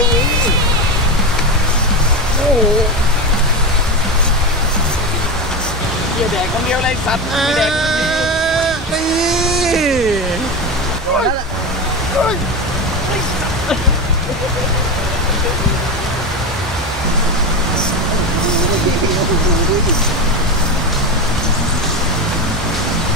นี้ โอ้โหเกียแดกคนเดียวเลยสัตว์ไม่แดกคนเดียวนี่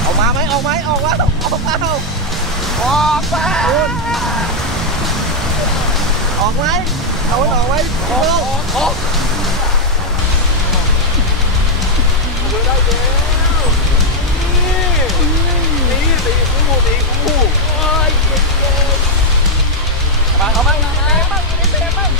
ออกมาไหมออกไหมออกมาออกมาออกมา ออกไหมเอามันออกไหมออกออกออกได้แล้วนี่นี่ตีคู่ตีคู่โอ้ยเก่งมาเอาบ้างนะบ้างไม่เป็นบ้าง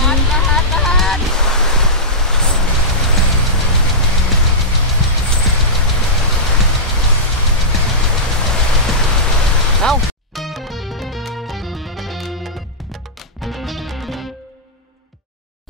หันหันหัน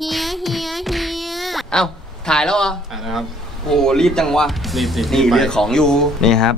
เฮียเฮียเฮียเอ้าถ่ายแล้วเหรออะนะครับโอ้รีบจังวะรีบสินี่รีบไปเรือของอยู่นี่ครับ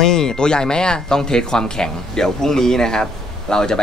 นี่ตัวใหญ่ไหมอะต้องเทสความแข็ง เดี๋ยวพรุ่งนี้นะครับ เราจะไป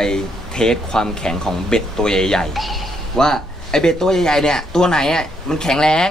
เทสความแข็งของเบ็ดตัวใหญ่ๆว่าไอเบ็ดตัวใหญ่ๆเนี่ยตัวไหนอะมันแข็งแรง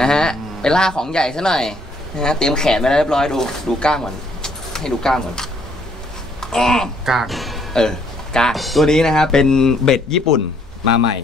นะฮะไปล่าของใหญ่ซะหน่อยนะฮะเตรียมแขนไปแล้วเรียบร้อยดูดูกล้ามก่อนให้ดูกล้ามก่อนอ้อกากเออกล้างตัวนี้นะครับเป็นเบ็ดญี่ปุ่นมาใหม่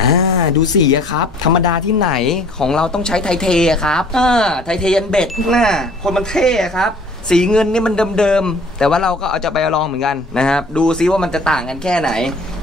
อ่าดูสีอะครับ ธรรมดาที่ไหนของเราต้องใช้ไทเทอะครับอ่าไทเทยันเบ็ดน่ะคนมันเท่อะครับสีเงินนี่มันเดิมๆ แต่ว่าเราก็เอาจะไปลองเหมือนกันนะครับ ดูซิว่ามันจะต่างกันแค่ไหน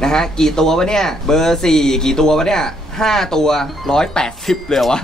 นะฮะ กี่ตัววะเนี่ย เบอร์สี่กี่ตัววะเนี่ยห้าตัวร้อยแปดสิบเลยวะ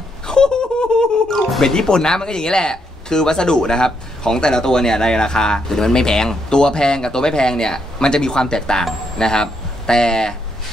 เบ็ดญี่ปุ่นนะมันก็อย่างนี้แหละ คือวัสดุนะครับ ของแต่ละตัวเนี่ยในราคาตัวนี้มันไม่แพง ตัวแพงกับตัวไม่แพงเนี่ย มันจะมีความแตกต่างนะครับ แต่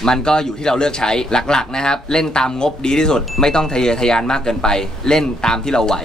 มันก็อยู่ที่เราเลือกใช้หลักๆนะครับ เล่นตามงบดีที่สุด ไม่ต้องทะเยอทะยานมากเกินไป เล่นตามที่เราไหว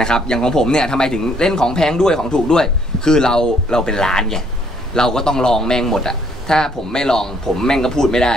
นะครับอย่างของผมเนี่ยทำไมถึงเล่นของแพงด้วยของถูกด้วย คือเราเราเป็นร้านไงเราก็ต้องลองแม่งหมดอะถ้าผมไม่ลองผมแม่งก็พูดไม่ได้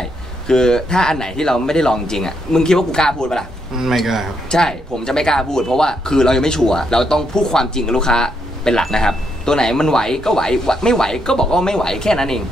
คือถ้าอันไหนที่เราไม่ได้ลองจริงอะมึงคิดว่ากูกล้าพูดปะล่ะไม่ก็ได้ครับใช่ผมจะไม่กล้าพูด เพราะว่าคือเรายังไม่ชัวร์เราต้องพูดความจริงกับลูกค้าเป็นหลักนะครับ ตัวไหนมันไหวก็ไหวไหวไม่ไหวก็บอกว่าไม่ไหวแค่นั้นเอง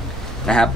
นะครับ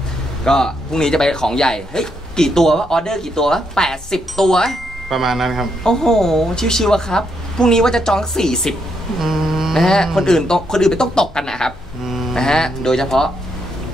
ก็พรุ่งนี้จะไปของใหญ่ เฮ้ย กี่ตัววะออเดอร์กี่ตัววะแปดสิบตัว ประมาณนั้นครับ โอ้โห ชิวๆอะครับ พรุ่งนี้ว่าจะจอง40อืมนะฮะ คนอื่นต้องคนอื่นไปต้องตกกันนะครับอืมนะฮะ โดยเฉพาะ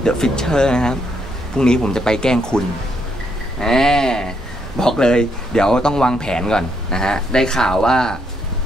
เดอะฟิชเชอร์นะครับ พรุ่งนี้ผมจะไปแกล้งคุณแหมบอกเลย เดี๋ยวต้องวางแผนก่อนนะฮะ ได้ข่าวว่า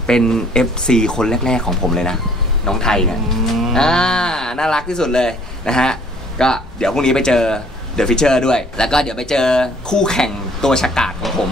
เป็น FC คนแรก ๆ ของผมเลยนะ น้องไทยเนี่ยอืมอ่า น่ารักที่สุดเลยนะฮะ ก็เดี๋ยวพรุ่งนี้ไปเจอ The Fisher ด้วย แล้วก็เดี๋ยวไปเจอคู่แข่งตัวฉกาจของผม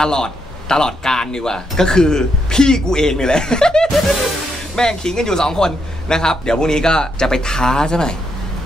ตลอดตลอดกาลดีกว่า ก็คือพี่กูเองนี่แหละ แม่งขิงกันอยู่สองคนนะครับ เดี๋ยวพรุ่งนี้ก็จะไปท้าซะหน่อย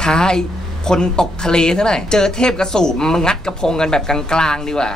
ท้าไอ้คนตกทะเลซะหน่อย เจอเทพกระสูบมันงัดกระพงกันแบบกลางๆดีกว่า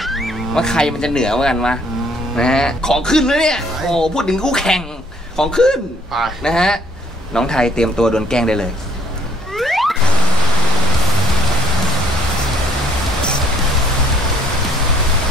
ว่าใครมันจะเหนือกว่ากันวะอืมนะฮะ ของขึ้นแล้วเนี่ย โอ้โหพูดถึงคู่แข่งของขึ้นไป นะฮะ น้องไทยเตรียมตัวโดนแกล้งได้เลย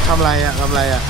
ทำไรอะทำไรอะ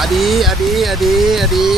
อดีอดีอดีอดี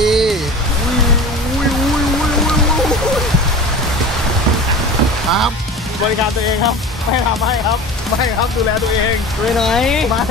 ครับ บริการตัวเองครับ ไม่ทำให้ครับ ไม่ครับดูแลตัวเองไปไหนไม่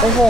โอ้โห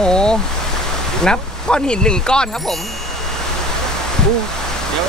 นับก้อนหินหนึ่งก้อนครับผมเดี๋ยว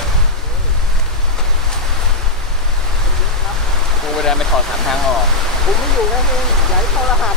กูไปเดินไปถอดสามทางออกผมไม่อยู่แค่นี้อย่าให้เข้ารหัส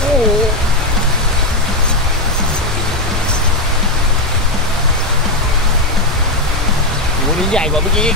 โอ้ โหโหนี่ใหญ่กว่าเมื่อกี้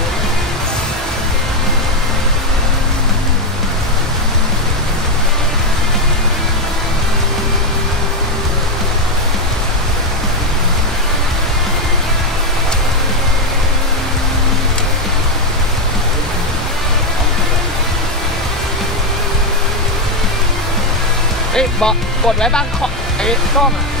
เอ้ยบอกกดไว้บ้างขอไอ้กล้องอะ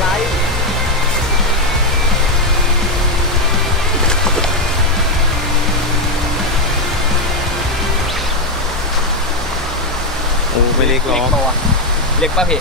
ไลโอ้ไม่เล็กหรอลกเล็กป่ะพี่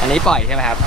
อันนี้ปล่อยใช่ไหมครับ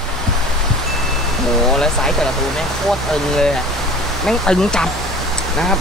โหแล้วสายแต่ละตัวแม่งโคตรตึงเลยอะแม่งตึงจับนะครับ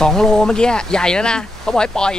สองโลเมื่อกี้ใหญ่แล้วนะเขาบอกให้ปล่อย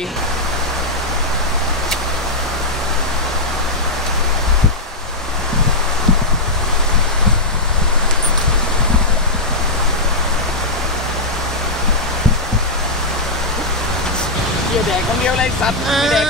ดกคนเดียวเลยสัตว์อ่าไม่แดก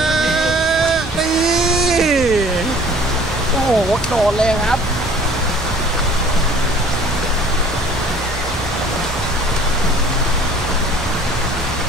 นี่โอ้โหโดนเลยครับ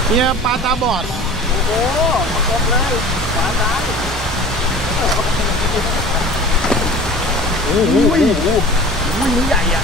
เฮียปลาตาบอด โอ้โหประกบเลยขวาซ้ายโอ้โหโอ้โหโอ้โหนี่ใหญ่อะ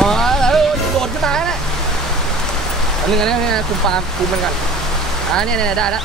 มาแล้วโดดขึ้นมาแล้วนะ อันนึงอันนี้อันนี้คุมปลาคุมมันก่อนอ่าเนี่ยเนี่ยได้แล้ว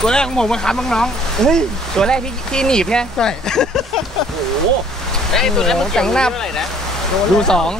ตัวแรกของผมมาครับน้องเฮ้ยตัวแรกที่ที่หนีบไงๆใช่โอ้โหไอ้ตัวนั้นมันจังหน้าดูสอง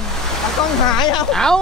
มันต้องหายครับเอ้า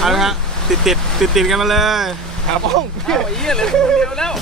เอาละฮะติดติดติดติดๆกันมาเลยครับป้องเอาไอ้เหี้ยเลยคนเดียวแล้ว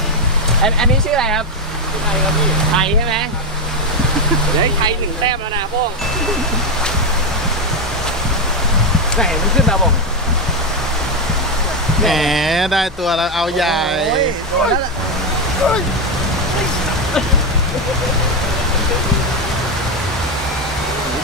อันอันนี้ชื่ออะไรครับไทยครับพี่ไทยใช่ไหม เหลือไทยหนึ่งแต้มแล้วนะป้องไหนมันขึ้นมาบอกแหมได้ตัวแล้วเอาใหญ่โดนแล้วล่ะโอ้โห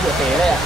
เดือดเตะเลยอะ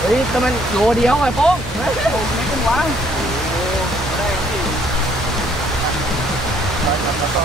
เฮ้ยแต่มันโลเดียวไอ้โป้งเฮ้ยโอ้ไม่ขึ้นวางได้ที่แล้วก็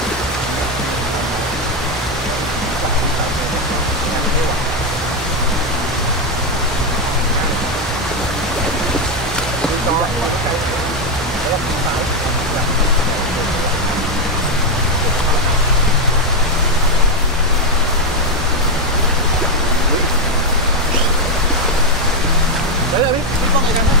เฮ้ยพี่พี่ป้องอะไรกันครับ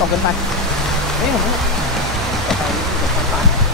ตกกันไปนี่ผม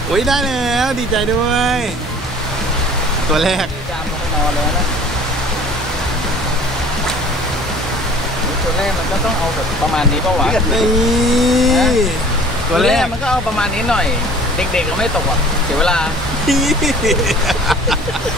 โอ้ยได้แล้วดีใจด้วย ตัวแรกยามลงไปนอนแล้วนะ ตัวแรกมันก็ต้องเอาแบบประมาณนี้ป่าวะนี่ตัวแรกมันก็เอาประมาณนี้หน่อย เด็กๆก็ไม่ตกอะเสียเวลานี่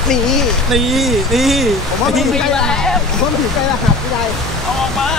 นี่ นี่ นี่ ผมว่ามันถึงใกล้แล้วผมว่ามันถึงใกล้แล้วหักพี่ใหญ่ออกมา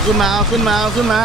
เอาขึ้นมาเอาขึ้นมาเอาขึ้นมา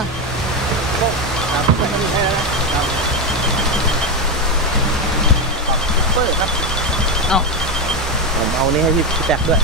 ผมเอานี่ให้พี่พี่แจ็คด้วย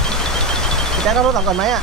พี่แจ๊ครับโทรศัพท์ก่อนไหมอะ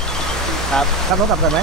ครับรับโทรศัพท์ก่อนไหม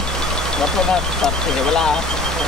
รับโทรศัพท์ตัดเสียเวลา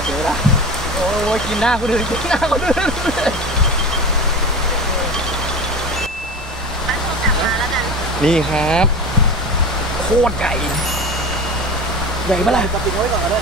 เสียเวลาโอ้ยกินหน้าคนอื่นกินหน้าคนอื่นนี่ครับ โคตรใหญ่ ใหญ่เมื่อไหร่จะปิดไว้ก่อนก็ได้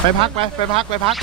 ไปพักไป ไปพัก ไปพัก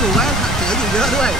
อยู่ไหมเหลืออยู่เยอะด้วย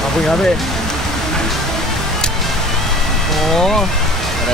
ขอบคุณครับพี่โอ้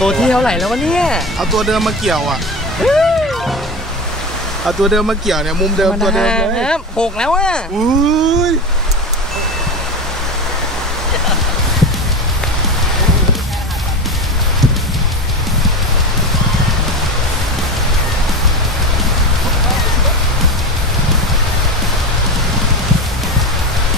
ตัวที่เท่าไหร่แล้ววะเนี่ย เอาตัวเดิมมาเกี่ยวอะ เอาตัวเดิมมาเกี่ยวเนี่ยมุมเดิมตัวเดิมเลยครับหกแล้วอะอุ้ย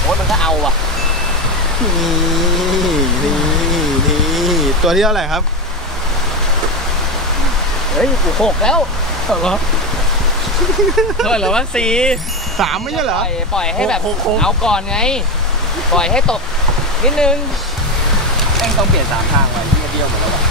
เดี๋ยวโค้ดมันก็เอาอะ นี่นี่นี่ตัวที่เท่าไหร่ครับ เฮ้ยกูหกแล้วเหรอเท่าไหร่แล้ววะสี่สามไม่ใช่เหรปอล่อยปล่อยให้แบบหกหกเอาก่อนไง ปล่อยให้ตกนิดนึงแม่งต้องเปลี่ยนสามทางไว้ที่เดียวหมดแล้วว่ะ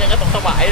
ยังก็ตกสบาย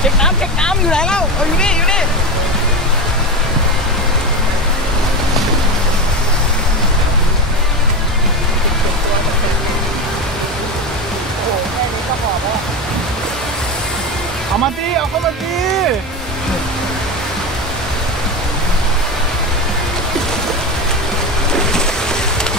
เช็คน้ำเช็คน้ำอยู่ไหนแล้วเอาอยู่นี่อยู่นี่เอามาตีเอาเข้ามาตี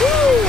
ตัว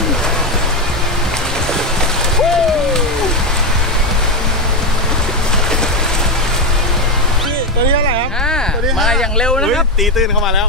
เร็วนะครับฮ้ยตีตื่นเข้ามาแล้ว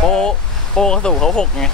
โปโปกระสู่เขาหกไง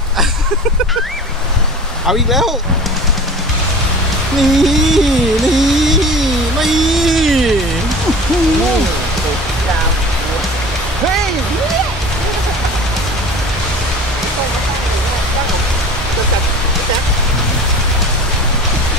เอาอีกแล้ว นี่ นี่ นี่เฮ้ย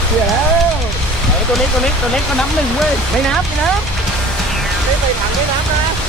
เสียแล้วไอ้ตัวเล็กตัวเล็กตัวเล็กก็นับหนึ่งเว้ย ไม่นับไม่นับไม่ใส่ถังไม่นับนะ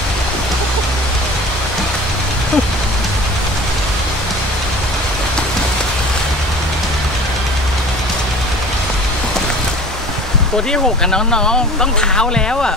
ตัวที่หกกันน้องๆต้องเท้าแล้วอะ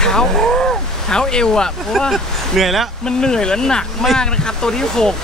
เท้าเท้าเอวอะเพราะว่าเหนื่อยแล้วมันเหนื่อยและหนักมากนะครับ ตัวที่หก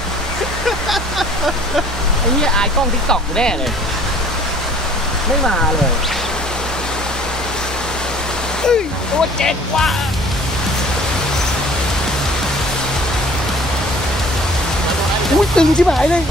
ไอ้เหี้ยอายกล้องทิกตอกแน่เลย ไม่มาเลยเอ้ยตัวเจ็ดว่ะอุ้ยตึงชิบหายเลย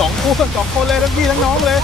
สองคนสองคนเลยทั้งพี่ทั้งน้องเลย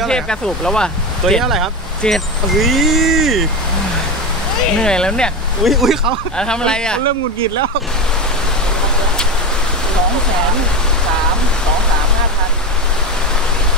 เข้าเทพกระสุบแล้วว่ะตัวนี้เท่าไหร่ครับเจ็ดอุ้ยเหนื่อยแล้วเนี่ย อุ้ยอุ้ยเขาอะทำอะไรอะเขาเริ่มหงุดหงิดแล้วสองแสนสามสองสามห้าพัน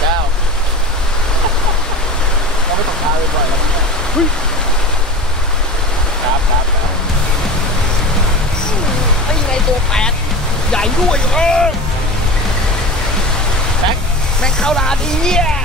เก้าเราไม่ตกปลาบ่อยๆแล้วเนี่ยครับครับครับไอ้ไงตัวแปดใหญ่ด้วยเออแม็กแม็กเข้าลานดีอะเข้า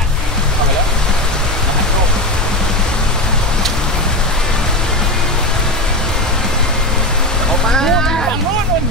ฝั่งโน้นนู่น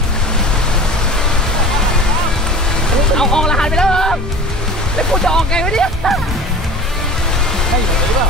เอาออกรหัสไปแล้วแล้วกูจะออกไงวะเนี่ยได้อยู่หรือเปล่า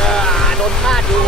อ่าโดนพลาดอยู่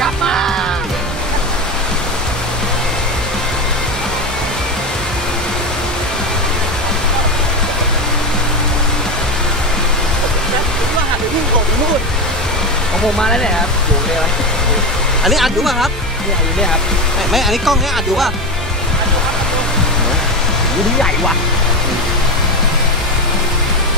กลับมา นะผมว่าหันไปนู่นก่อนนู่นของผมมาแล้วเนี่ยครับอยู่เลยครอันนี้อัดอยู่ป่ะครับเนี่ยอยู่เนี่ยครับไม่ไม่อันนี้กล้องเนี่ยอัดอยู่ป่ะอัดอยู่ครับอยู่ที่ใหญ่ว่ะ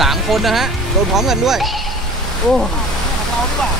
สามคนนะฮะโดนพร้อมกันด้วย โอ้พร้อมป่ะ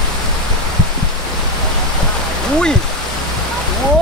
อุ้ยโอ้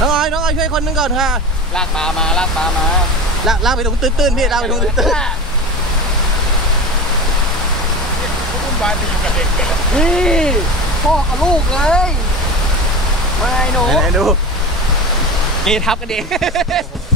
น้องออยน้องออยช่วยคนหนึงก่อนค่ะลากปลามาลากปลามาลากลากไปตรงตื้นๆพี่ลากไปตรงตื้นนี่พ่อกับลูกเลยไม่หนูๆไหนๆดูนี่ทับกันดิ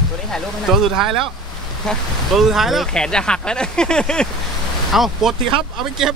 ตัวนี้ถ่ายรูปให้หน่ตัอวยสุดท้ายแล้ว ตัวสุดท้ายแล้วแขนจะหักแล้วนะเอาปลดทีครับ เอาไปเก็บ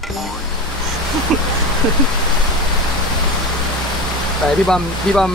แต่พี่บอมพี่บอม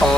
ขอ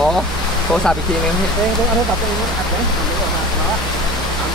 โทรศัพท์อีกทีนึงพี่เอ้ยเอาโทรศัพท์ไปเองอัดไหม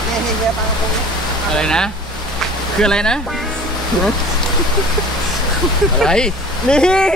นี่นี่เนี่ยปลากระพงนี่อะไรนะ คืออะไรนะ อะไร นี่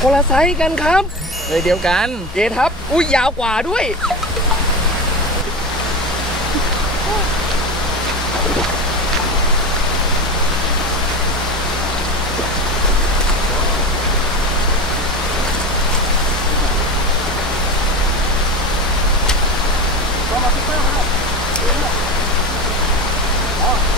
คนละไซส์กันครับเลยเดียวกัน เกทับ อุ้ยยาวกว่าด้วย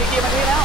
เอ้าพี่กีมาทีแล้ว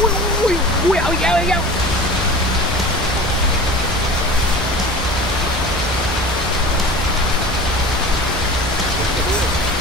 อุ้ยอุ้ยอุ้ยเอาอีกแล้วเอาอีกแล้ว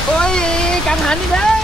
เฮ้ยกังหันอีกแล้ว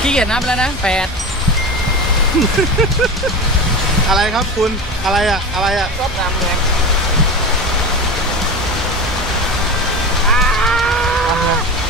ขี้เกียจนับแล้วนะแปด อะไรครับคุณอะไรอะอะไรอะชอบนำไง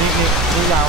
นี่นี่นี่ยาว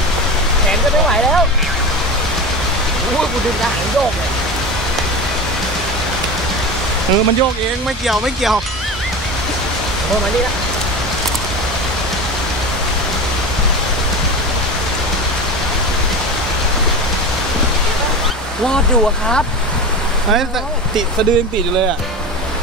แขนก็ไม่ไหวแล้วอุ้ยกูดึงกระหังโยกเลยเออมันโยกเองไม่เกี่ยวไม่เกี่ยวเออมานี่ละรอดอยู่อะครับ เฮ้ยแต่ติดสะดือยังติดอยู่เลยอะ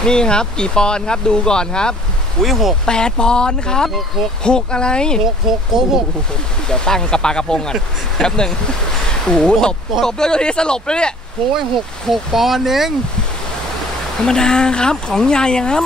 นี่ครับกี่ปอนด์ครับดูก่อนครับ อุ้ยหก8ปอนด์ครับหกหกหกอะไรหกหกโกหกเดี๋ยวตั้งกระปากระพงก่อนแป๊บหนึ่งโอ้โหตบปอนด์ตบด้วยตัวนี้สลบเลยเนี่ยโอ้ยหกหกปอนด์เองธรรมดาครับของใหญ่อะครับ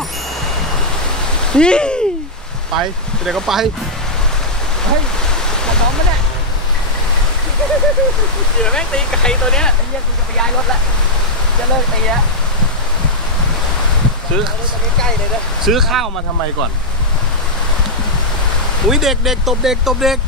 นี่ไปเดี๋ยวก็ไปเฮ้ยจะน้องไหมเนี่ยเหยื่อแม่งตีไก่ตัวเนี้ยไอ้เหี้ยกูจะไปย้ายรถละ จะเลิกตีแล้วซื้อใกล้ๆเลยนะซื้อข้าวมาทำไมก่อน อุ้ยเด็กเด็กตบเด็กตบเด็ก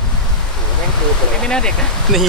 แม่งคือเด็กไม่น่าเด็กนะนี่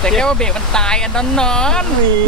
แต่แค่ว่าเบรกมันตายกันนอนนอนนี่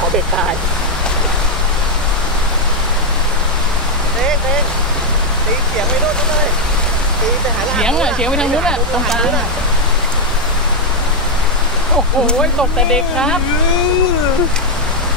ขอเบรกตายเต๊ะเต๊ะตีเสียงไปโน่นนั่นเลยตีไปหาเสียงอะเสียงไปทางนู้นอะตรงกลางอะ โอ้โหตกแต่เด็กครับ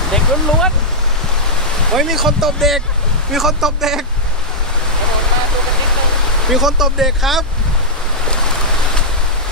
เด็กล้วนเฮ้ยมีคนตบเด็ก มีคนตบเด็ก มีคนตบเด็กครับ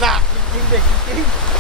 น่ะยิงเด็กจริงๆ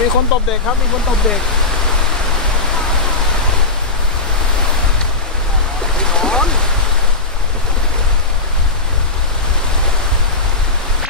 มีคนตบเด็กครับ มีคนตบเด็ก ๆ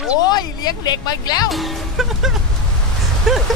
โอ้ยเลี้ยงเด็กมาอีกแล้ว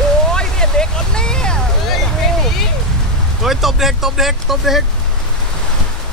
โอ้ยเนี่ยเด็กแล้วเนี่ยเฮ้ยไม่หนีเฮ้ยตบเด็กตบเด็กตบเด็ก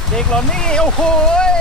เด็กเหรอนี่โอ้โหย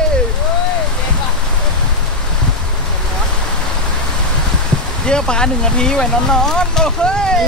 เยี่ยปลาหนึ่งนาทีไว้นอนๆโอ้เฮ้ย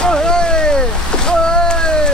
เฮ้ยเฮ้ย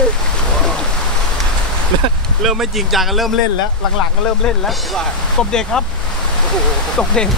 เริ่มไม่จริงจังกันเริ่มเล่นแล้ว หลังๆก็เริ่มเล่นแล้วตบเด็กครับ ตบเด็ก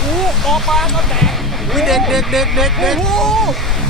โอ้กอปลาก็แตกอุ้ยเด็กเด็กเด็กเด็กเด็กโอ้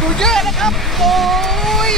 ดูเยอะนะครับโอ้ย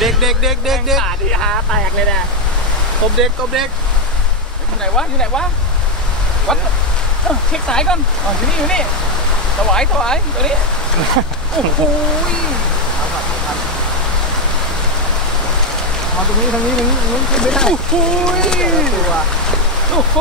เด็กเด็กเด็กเด็กเด็กขาดีฮาแตกเลยนะตบเด็กตบเด็กอยู่ไหนวะอยู่ไหนวะวัดเอ้าเช็คสายก่อนอ๋ออยู่นี่อยู่นี่ถวายถวายตัวนี้โอ้โห มาตรงนี้ทางนี้ทางนี้นู้นขึ้นไม่ได้โอ้โหโอ้โห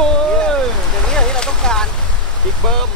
อย่างนี้อย่างนี้เราต้องการบิ๊กเบิ้ม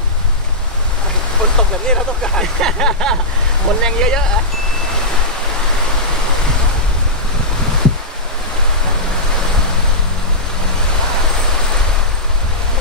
คนตกแบบนี้เราต้องการคนแรงเยอะๆอะ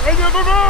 ไอ้เดี๋ยวนะ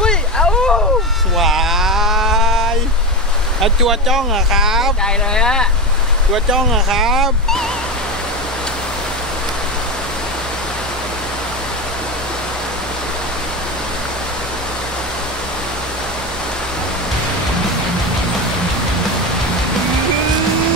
อุ้ยเอ้าหวายเอาจัวจ้องอะครับใจเลยฮะ จัวจ้องอะครับ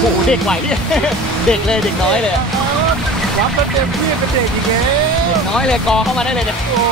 โอ้โหเด็กไหวเนี่ยเด็กเลยเด็กน้อยเลยวับเป็นเด็กพี่เป็นเด็กอีกแล้วเด็กน้อยเลยกอเข้ามาได้เลยเนี่ยโอ้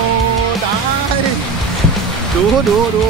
ได้ดูดูดู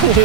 โอ้โห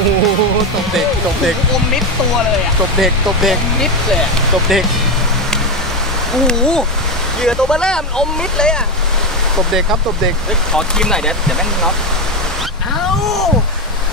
ตบเด็กตบเด็กอมมิดตัวเลยอะตบเด็กตบเด็กมิดเลยอะตบเด็กโอ้โหเหยื่อตัวเบลเลอร์มันอมมิดเลยอะตบเด็กครับตบเด็กเฮ้ยขอคิมหน่อยเดี๋ยวเดี๋ยวแม่งน็อกเอ้า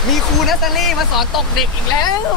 มีครูนัสซารี่มาสอนตกเด็กอีกแล้ว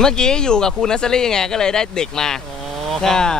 เมื่อกี้อยู่กับครูนัสซอรี่ไงก็เลยได้เด็กมาอ๋อใช่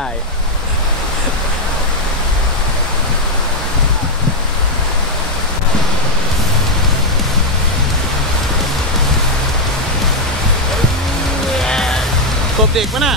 ตบเด็กปะน่ะ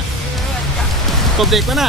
ตบเด็กปะน่ะ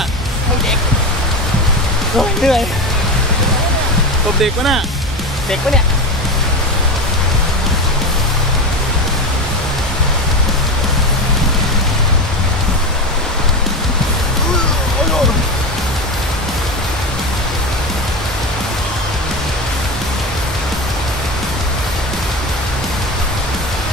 โอ้ยเหนื่อยตบเด็กปะน่ะเด็กปะเนี่ย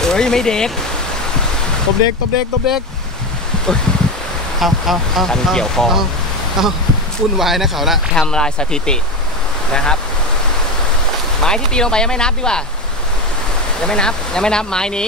เอ้ยไม่เด็ก ตบเด็กตบเด็กตบเด็กเอ้ยเอาเอาเอาคันเกี่ยวคอาเอาวุ่นวายนะเขาละทำลายสถิตินะครับ ไม้ที่ตีลงไปยังไม่นับดีกว่า ยังไม่นับ ยังไม่นับไม้นี้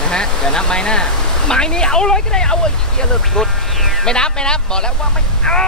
นะฮะเดี๋ยวนับไม้หน้า ไม้นี้เอาเลยก็ได้เอาไอ้เหี้ยหลุดหลุดไม่นับไม่นับ บอกแล้วว่าไม่เอา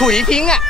ถุยทิ้งอะ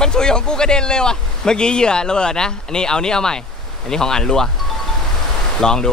มันถุยของกูกระเด็นเลยว่ะ เมื่อกี้เหยื่อระเบิดนะ อันนี้เอานี้เอาใหม่ อันนี้ของอันรัว ลองดู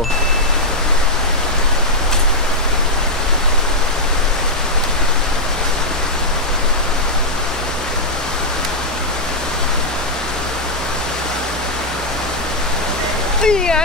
นี่ไง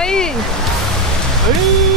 เฮ้ย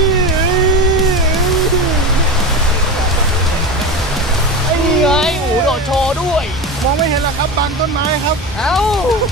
โอ้โหโดดโชว์ด้วย มองไม่เห็นหรอกครับบางต้นไม้ครับ เอ้า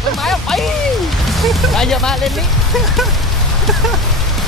ต้นไม้ออกไปไปอย่ามาเล่นนี้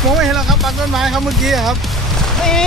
มองไม่เห็นหรอกครับบางต้นไม้ครับเมื่อกี้อะครับ นี่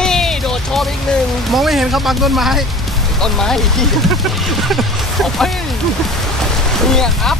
โดดโชว์ไปอีกหนึ่งมองไม่เห็นครับบางต้นไม้ ต้นไม้ที่ออกไปเนี่ยครับ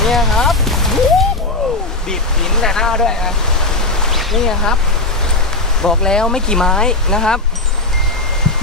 เนี่ยครับวู้บีบหินแต่หน้าด้วยนะนี่ครับ บอกแล้วไม่กี่ไม้นะครับ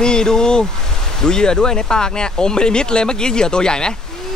นี่ดูดูเหยื่อด้วยในปากเนี่ยอมไม่ได้มิดเลยเมื่อกี้เหยื่อตัวใหญ่ไหม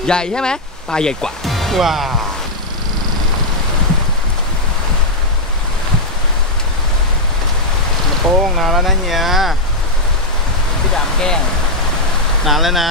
ใหญ่ใช่ไหมปลาใหญ่กว่าว้าโป้งนานแล้วนะเฮียพี่ดำแกล้งนานแล้วนะ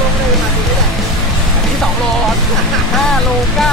ตรงเลยมาตรงนี้แหละอันนี้2โลครับ5โล9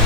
90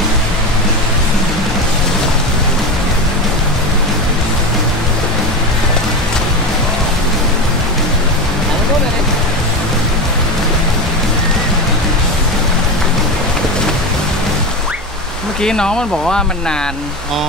กี้น้องมันบอกว่ามันนานอ๋อ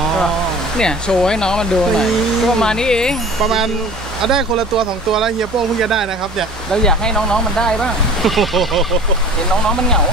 เนี่ยโชว์ให้น้องมันดูหน่อยอืมก็ประมาณนี้เอง ประมาณเอาได้คนละตัวสองตัวแล้วเฮียโป้งเพิ่งจะได้นะครับเนี่ย เราอยากให้น้องๆมันได้บ้าง เห็นน้องๆมันเหงา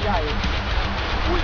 ใหญ่อุ้ย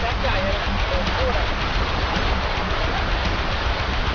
แจ็คใหญ่เลยโอ้โห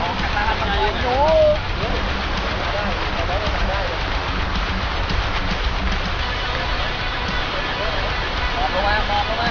ออกคันละหันใหญ่โอ้ได้ได้ได้เลยมองลงมามองลงมา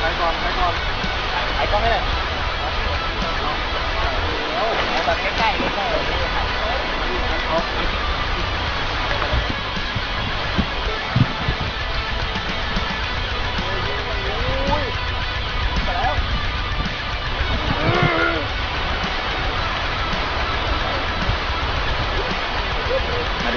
ไปก่อนไปก่อนไอ้กล้องไม่เลยเอาแบบใกล้ๆใกล้ๆ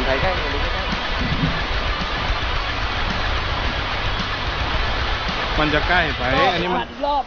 มาดูใกล้ๆมาดูใกล้มันจะใกล้ไป อันนี้มัน รอบ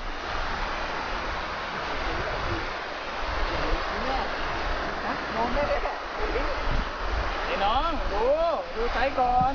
น้องไม่ได้ไอ้น้อง ดู ดูไซส์ก่อน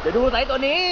เดี๋ยวดูไซส์ตัวนี้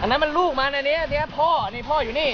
อันนั้นมันลูกมันอันเนี้ยเนี้ยพ่อ นี่พ่ออยู่นี่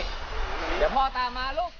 เดี๋ยวพ่อตามมาลูก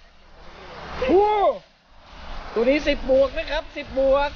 โอ้ ตัวนี้สิบบวกนะครับสิบบวก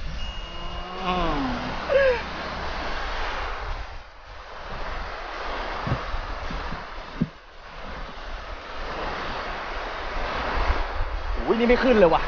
อุ้ยนี่ไม่ขึ้นเลยว่ะ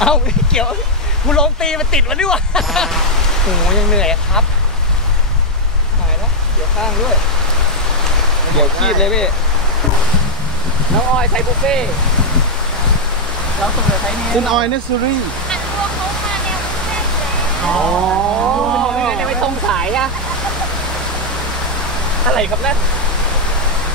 เอ้าเกี่ยวกูลงตีมันติดมันด้วยวะโอ้ยังเหนื่อยอะครับหายแล้วเกี่ยวข้างด้วยเกี่ยวคีบเลยพี่ น้องออยใช้บุฟเฟ่ต์เราส่งเลยใช้นี่ซินออยเนสซูรี่อันตัวเขามาแนวแม่เลยอ๋อไม่ไม่ตรงสายอะอะไรครับนั่น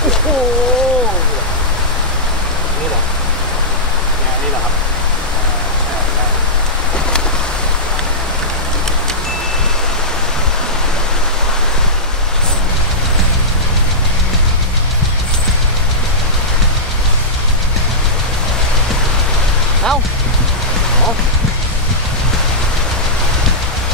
โอ้โหนี่เหรอเนี่แหละครับ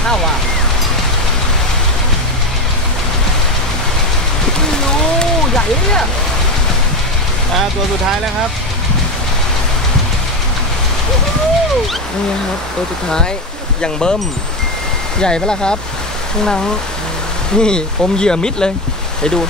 เข้าอะไม่รู้ใหญ่เนี่ยอ่าตัวสุดท้ายแล้วครับนี่ครับตัวสุดท้ายอย่างเบิ้ม ใหญ่ไปละครับข้างหนังนี่อมเหยื่อมิดเลยไปดู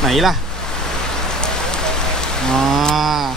ไหนล่ะอ่า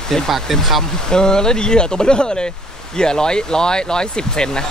เต็มปากเต็มคอ เออ แล้วดีเหยื่อตัวเบ้อเร่อเลย เหยื่อร้อยร้อยร้อยสิบเซ็นนะ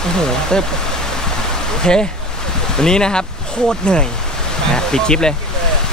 โอ้โหเติบโอเค วันนี้นะครับโคตรเหนื่อยนะปิดคลิปเลย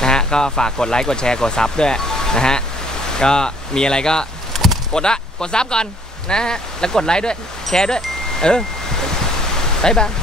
นะฮะก็ฝากกดไลค์กดแชร์กด sub ด้วยนะฮะก็มีอะไรก็กดละกด sub ก่อนนะฮะแล้วกดไลค์ด้วยแชร์ด้วย เออบ๊ายบายเฮียเฮี